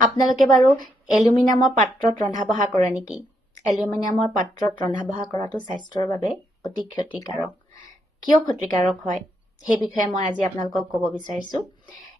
আপোনালোকে বাৰু এলুমিনিয়ামৰ পাত্ৰত ৰন্ধা বঢ়া কৰে নেকি? এলুমিনিয়ামৰ পাত্ৰত ৰন্ধা বঢ়া কৰাটো স্বাস্থ্যৰ বাবে অতি ক্ষতিকাৰক। কিয় ক্ষতিকাৰক হয়? সেই বিষয়ে মই আজি আপোনালোকক ক'ব বিচাৰিছোঁ।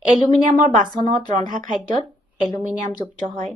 এলুমিনিয়ামৰ বাচনত ৰন্ধা খাদ্যত এলুমিনিয়ামযুক্ত হয়।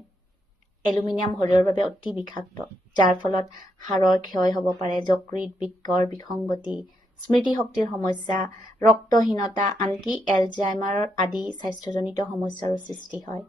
এলুমিনিয়াম শৰীৰৰ বাবে অতি বিষাক্ত যাৰ ফলত হাড়ৰ ক্ষয় হ'ব পাৰে যকৃত বৃক্কৰ বিসংগতি স্মৃতিশক্তিৰ সমস্যা ৰক্তহীনতা আনকি এলজাইমাৰ আদি স্বাস্থ্যজনিত সমস্যাৰো সৃষ্টি হয়।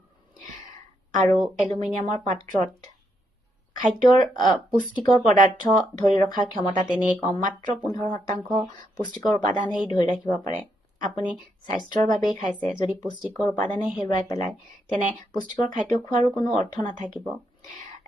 আৰু এলুমিনিয়ামৰ পাত্ৰত খাদ্যৰ পুষ্টিকৰ পদাৰ্থ ধৰি ৰখাৰ ক্ষমতা তেনেই কম। মাত্ৰ পোন্ধৰ শতাংশ পুষ্টিকৰ উপাদানহে ধৰি ৰাখিব পাৰে। আপুনি স্বাস্থ্যৰ বাবেই খাইছে যদি পুষ্টিকৰ উপাদানে হেৰুৱাই পেলায় তেনে পুষ্টিকৰ খাদ্য খোৱাৰো কোনো অৰ্থ নাথাকিব।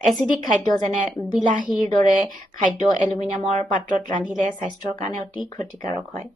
এচিডিক খাদ্য যেনে বিলাহীৰ দৰে খাদ্য এলুমিনিয়ামৰ পাত্ৰত ৰান্ধিলে স্বাস্থ্যৰ কাৰণে অতি ক্ষতিকাৰক হয়।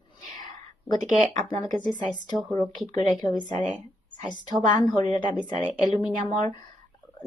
গতিকে আপোনালোকে যি স্বাস্থ্য সুৰক্ষিত কৰি ৰাখিব বিচাৰে স্বাস্থ্যৱান শৰীৰ এটা বিচাৰে। এলুমিনিয়ামৰ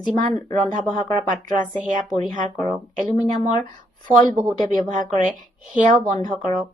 যিমান ৰন্ধা বঢ়া কৰা পাত্ৰ আছে সেয়া পৰিহাৰ কৰক। এলুমিনিয়ামৰ ফইল বহুতে ব্যৱহাৰ কৰে সেয়াও বন্ধ কৰক।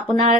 আপোনাৰ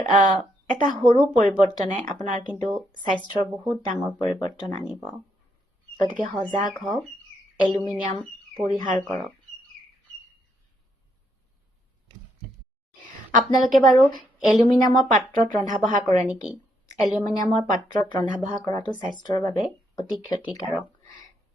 এটা সৰু পৰিৱৰ্তনে আপোনাৰ কিন্তু স্বাস্থ্যৰ বহুত ডাঙৰ পৰিৱৰ্তন আনিব। গতিকে সজাগ হওক এলুমিনিয়াম পৰিহাৰ কৰক। আপোনালোকে বাৰু এলুমিনিয়ামৰ পাত্ৰত ৰন্ধা বঢ়া কৰে নেকি? এলুমিনিয়ামৰ পাত্ৰত ৰন্ধা বঢ়া কৰাটো স্বাস্থ্যৰ বাবে অতি ক্ষতিকাৰক।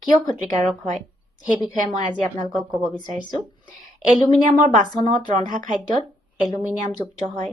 কিয় ক্ষতিকাৰক হয়? সেই বিষয়ে মই আজি আপোনালোকক ক'ব বিচাৰিছোঁ। এলুমিনিয়ামৰ বাচনত ৰন্ধা খাদ্যত এলুমিনিয়ামযুক্ত হয়।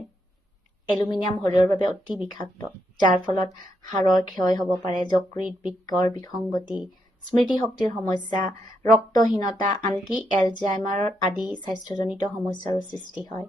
এলুমিনিয়াম শৰীৰৰ বাবে অতি বিষাক্ত যাৰ ফলত হাড়ৰ ক্ষয় হ'ব পাৰে যকৃত বৃক্কৰ বিসংগতি স্মৃতিশক্তিৰ সমস্যা ৰক্তহীনতা আনকি এলজাইমাৰ আদি স্বাস্থ্যজনিত সমস্যাৰো সৃষ্টি হয়।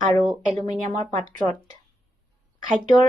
আৰু এলুমিনিয়ামৰ পাত্ৰত খাদ্যৰ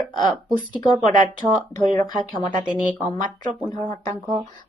পুষ্টিকৰ পদাৰ্থ ধৰি ৰখাৰ ক্ষমতা তেনেই কম। মাত্ৰ পোন্ধৰ শতাংশ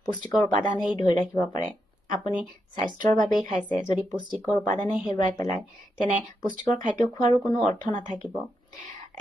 পুষ্টিকৰ উপাদানহে ধৰি ৰাখিব পাৰে। আপুনি স্বাস্থ্যৰ বাবেই খাইছে যদি পুষ্টিকৰ উপাদানে হেৰুৱাই পেলায় তেনে পুষ্টিকৰ খাদ্য খোৱাৰো কোনো অৰ্থ নাথাকিব।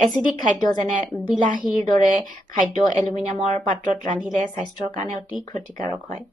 এচিডিক খাদ্য যেনে বিলাহীৰ দৰে খাদ্য এলুমিনিয়ামৰ পাত্ৰত ৰান্ধিলে স্বাস্থ্যৰ কাৰণে অতি ক্ষতিকাৰক হয়।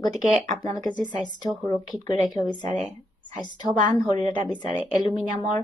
গতিকে আপোনালোকে যি স্বাস্থ্য সুৰক্ষিত কৰি ৰাখিব বিচাৰে স্বাস্থ্যৱান শৰীৰ এটা বিচাৰে এলুমিনিয়ামৰ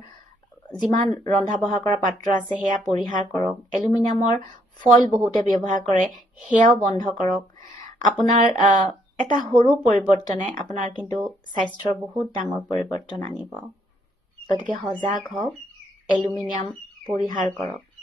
যিমান ৰন্ধা বঢ়া কৰা পাত্ৰ আছে সেয়া পৰিহাৰ কৰক। এলুমিনিয়ামৰ ফইল বহুতে ব্যৱহাৰ কৰে সেয়াও বন্ধ কৰক। আপোনাৰ এটা সৰু পৰিৱৰ্তনে আপোনাৰ কিন্তু স্বাস্থ্যৰ বহুত ডাঙৰ পৰিৱৰ্তন আনিব। গতিকে সজাগ হওক এলুমিনিয়াম পৰিহাৰ কৰক।